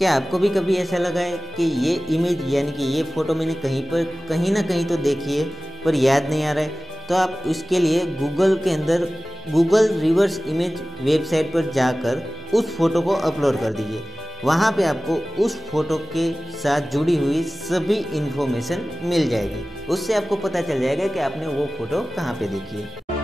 क्या आपको भी कभी ऐसा लगा है कि ये इमेज यानी कि ये फ़ोटो मैंने कहीं पर, कहीं ना कहीं तो देखी है, पर याद नहीं आ रहा है? तो आप उसके लिए गूगल के अंदर गूगल रिवर्स इमेज वेबसाइट पर जाकर उस फ़ोटो को अपलोड कर दीजिए। वहाँ पे आपको उस फ़ोटो के साथ जुड़ी हुई सभी इन्फॉर्मेशन मिल जाएगी। उससे आपको पता चल जाएगा कि आपने वो फ़ोटो कहाँ पे देखी है।